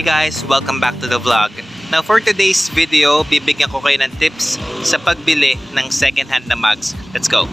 Hi guys! Welcome back to the vlog. Now for today's video, bibigyan ko kayo ng tips sa pagbili ng second hand na mugs. Let's go!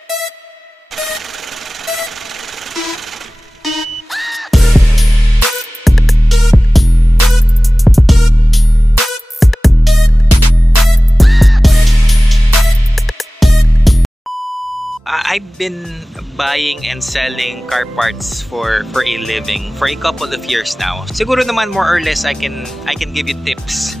I've been buying and selling car parts for for a living for a couple of years now. Siguro naman more or less I can I can give you tips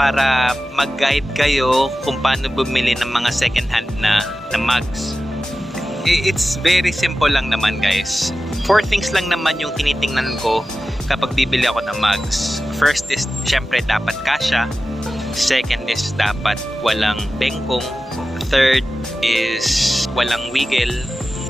para mag-guide kayo kung paano bumili ng mga second hand na na mugs. It's very simple lang naman guys. Four things lang naman yung tinitingnan ko kapag bibili ako ng mugs. First is syempre dapat kasya. Second is dapat walang bengkong. Third is walang wiggle.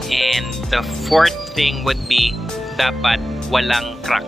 And the fourth thing would be dapat walang crack.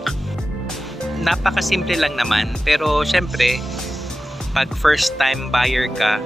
Napakasimple lang naman. Pero syempre, pag first time buyer ka,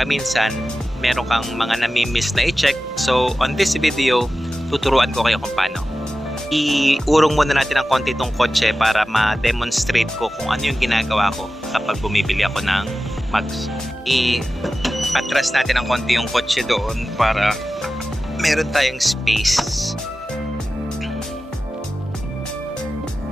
paminsan, meron kang mga namimiss na i-check. So, on this video, tuturuan ko kayo kung paano. Iurong muna natin ng konti itong kotse para ma-demonstrate ko kung ano yung ginagawa ko kapag bumibili ako ng mugs. I-atras natin ng konti yung kotse doon para meron tayong space.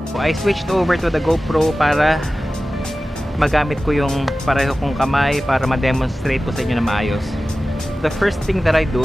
So I switched over to the GoPro para magamit ko yung pareho kong kamay para ma-demonstrate ko sa inyo na maayos. The first thing that I do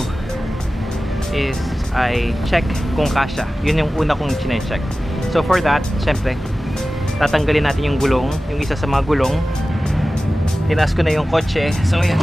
is I check kung kasya. Yun yung una kong chine-check. So for that, syempre, tatanggalin natin yung gulong, yung isa sa mga gulong. Tinaas ko na yung kotse. So yan.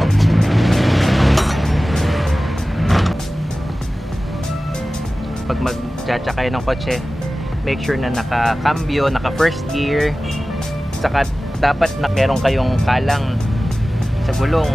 Pag mag-chacha kayo ng kotse, make sure na naka-cambio, naka-first gear. Saka dapat na meron kayong kalang sa gulong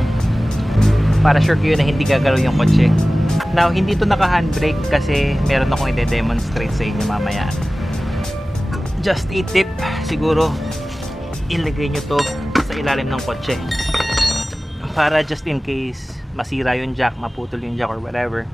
para sure kayo na hindi gagalaw yung kotse. Now, hindi to naka-handbrake kasi meron akong i-demonstrate sa inyo mamaya. Just a tip, siguro ilagay nyo to sa ilalim ng kotse. Para just in case masira yung jack, maputol yung jack or whatever,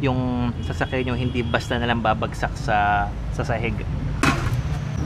yung sasakyan nyo hindi basta na lang babagsak sa, sa sahig.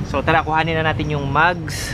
So tara, kuhanin na natin yung mugs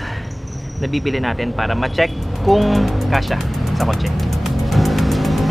na bibili natin para ma-check kung kasya sa kotse.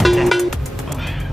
Okay.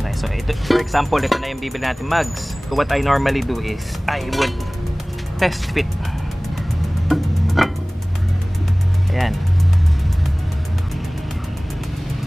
Okay, so ito, for example, ito na yung bibili natin mugs. So what I normally do is, I would test fit. Ayan.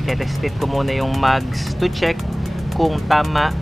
Test fit ko muna yung mugs to check kung tama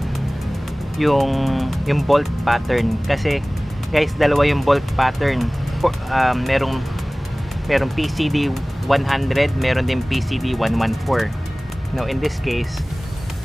yung yung bolt pattern. Kasi guys dalawa yung bolt pattern. For, um, merong merong PCD 100 meron din PCD 114 now in this case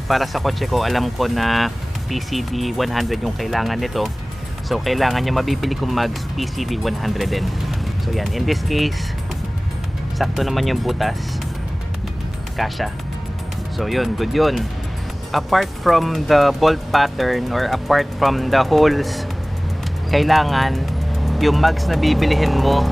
para sa kotse ko alam ko na PCD 100 yung kailangan nito. So kailangan nyo mabibili kong mags PCD 100 din. So yan. In this case sakto naman yung butas. Kasha. So yun. Good yun apart from the bolt pattern or apart from the holes kailangan yung mags na bibilihin mo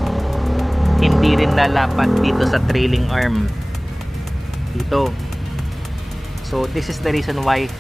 hindi rin lalapat dito sa trailing arm. Dito. So this is the reason why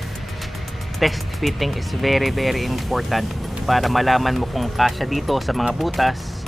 test fitting is very very important para malaman mo kung kasya dito sa mga butas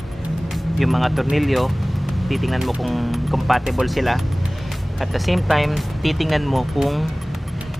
yung mga tornilyo titingnan mo kung compatible sila. At the same time titingnan mo kung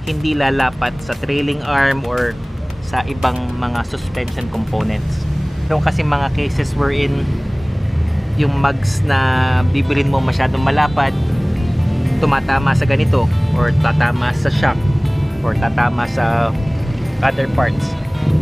hindi lalapat sa trailing arm or sa ibang mga suspension components. Meron kasi mga cases wherein yung mugs na bibilin mo masyadong malapad tumatama sa ganito or tatama sa shock or tatama sa other parts.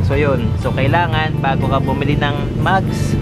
So yun. So kailangan bago ka bumili ng mugs,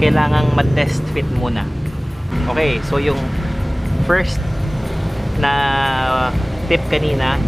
kailangan ma-test fit muna. Okay, so yung first na tip kanina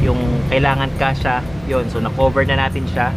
yung kailangan kasya yun so na-cover na natin siya.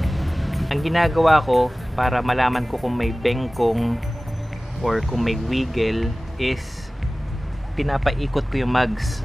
Ang ginagawa ko para malaman ko kung may bengkong or kung may wiggle is pinapaikot ko yung mugs.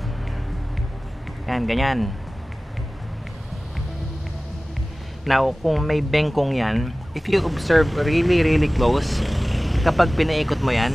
Yan ganyan. Now kung may bengkong yan if you observe really really close kapag pinaikot mo yan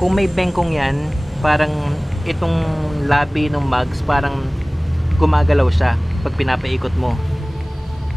kung may bengkong yan parang itong labi ng mugs parang gumagalaw siya pag pinapaikot mo.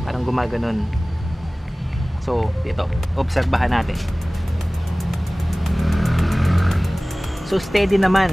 Parang gumaganon. So dito obserbahan natin. So steady naman.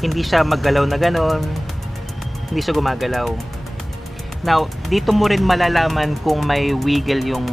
Hindi siya maggalaw na ganon. Hindi siya gumagalaw. Now dito mo rin malalaman kung may wiggle yung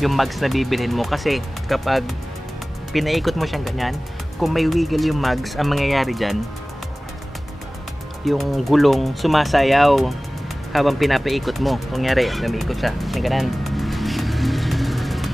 yung mugs na bibilhin mo. Kasi kapag pinaikot mo siyang ganyan kung may wiggle yung mugs ang mangyayari dyan yung gulong sumasayaw habang pinapaikot mo. Kunyari namiikot siya. Ganun.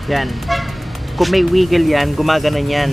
Yan. Kung may wiggle yan gumaganan yan.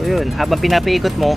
So yun. Habang pinapaikot mo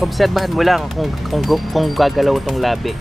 obserbahan mo lang kung, kung, kung gagalaw tong labi.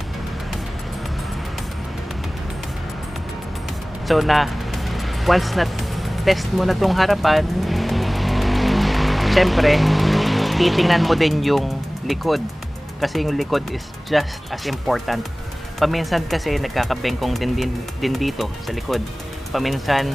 So na once na test mo na tong harapan syempre titingnan mo din yung likod. Kasi yung likod is just as important. Paminsan kasi nagkakabengkong din, din, din dito sa likod. Paminsan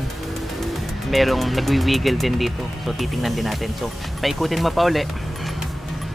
merong nagwiwiggle din dito. So titingnan din natin. So paikutin mo pa uli.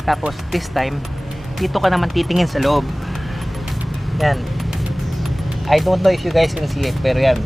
Tapos this time dito ka naman titingin sa loob. Yan. I don't know if you guys can see it pero yan.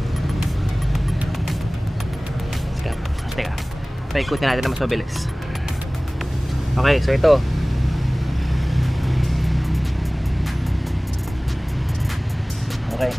Teka, paikutin natin na mas mabilis Okay, so ito. Okay.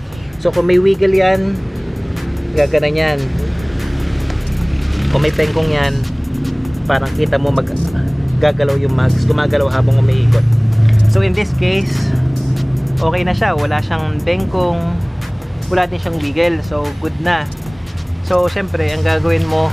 So kung may wiggle yan, gaganan yan. Kung may pengkong yan, parang kita mo mag gagalaw yung mags, gumagalaw habang umiikot. So in this case, okay na siya. Wala siyang bengkong, wala din siyang wiggle. So good na. So syempre, ang gagawin mo,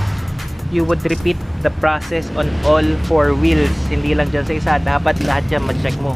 you would repeat the process on all four wheels hindi lang dyan sa isa dapat lahat dyan ma-check mo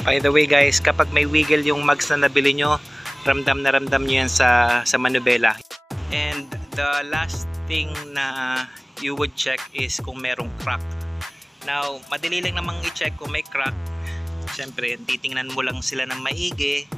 By the way guys, kapag may wiggle yung mugs na nabili nyo, ramdam na ramdam nyo yan sa, sa manubela. And the last thing na you would check is kung merong crack. Now, madali lang namang i-check kung may crack. Siyempre, titingnan mo lang sila ng maigi.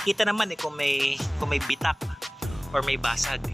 Kita naman eh kung may, kung may bitak or may basag.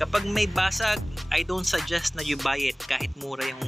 Kapag may basag, I don't suggest na you buy it kahit mura yung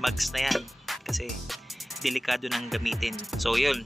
mugs na yan. Kasi delikado nang gamitin. So yun,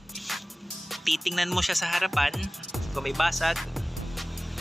titingnan mo siya sa harapan kung may basag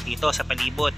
dito sa palibot.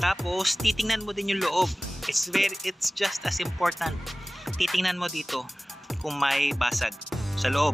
Tapos titingnan mo din yung loob. It's very it's just as important. Titingnan mo dito kung may basag sa loob.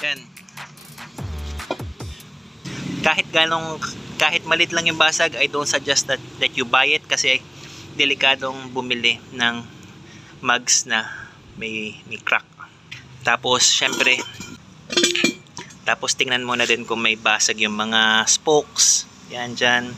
Yan. Kahit ganong kahit malit lang yung basag, I don't suggest that, that you buy it kasi delikadong bumili ng mugs na may, may crack. Tapos, syempre, tapos tingnan mo na din kung may basag yung mga spokes. Yan dyan.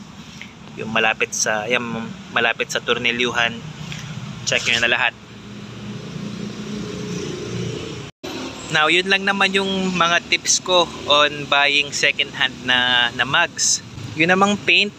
Yung malapit sa, yan, malapit sa tornilyuhan. Check nyo na lahat. Now, yun lang naman yung mga tips ko on buying second hand na, na mugs. Yun namang paint,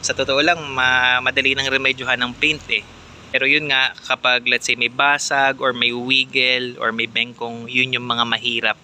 sa totoo lang, ma madali nang remedyohan ng paint eh. Pero yun nga, kapag let's say may basag or may wiggle or may bengkong, yun yung mga mahirap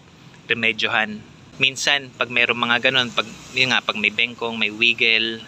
remedyohan. Minsan, pag mayroong mga ganun, pag, yun nga, pag may bengkong, may wiggle,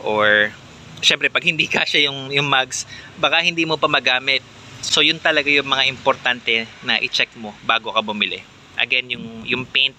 or syempre pag hindi kasya yung, yung mugs, baka hindi mo pa magamit. So yun talaga yung mga importante na i-check mo bago ka bumili. Again, yung, yung paint,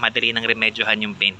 madali nang remedyohan yung paint.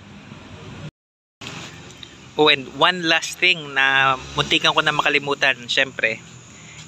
Oh, and one last thing na muntikan ko na makalimutan, syempre,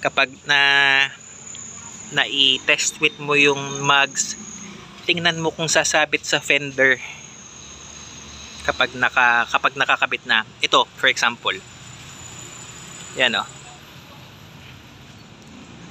kapag na na i-test fit mo yung mugs, tingnan mo kung sasabit sa fender kapag naka kapag nakakabit na. Ito, for example. Yan oh.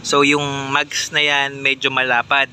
So yung mugs na yan medyo malapad.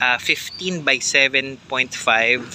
Uh, 15 by 7.5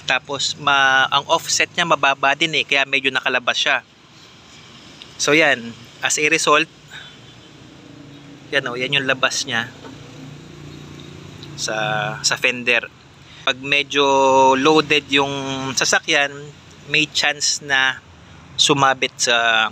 tapos ma ang offset niya mababa din eh kaya medyo nakalabas siya. So yan, as a result yan oh, yan yung labas niya sa sa fender. Pag medyo loaded yung sasakyan, may chance na sumabit sa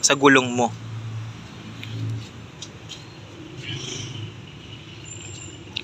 sa gulong mo.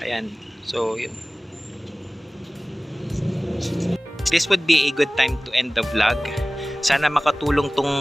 Ayan. So, yun. this would be a good time to end the vlog. Sana makatulong tong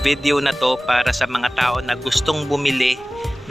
video na to para sa mga tao na gustong bumili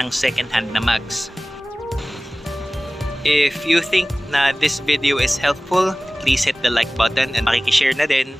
ng second hand na mugs. If you think na this video is helpful, please hit the like button and makikishare na din.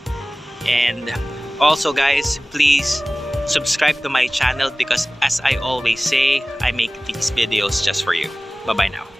And also guys, please subscribe to my channel because as I always say, I make these videos just for you. Bye-bye now.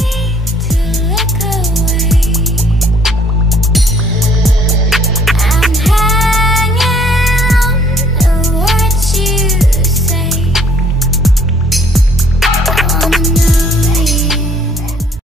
see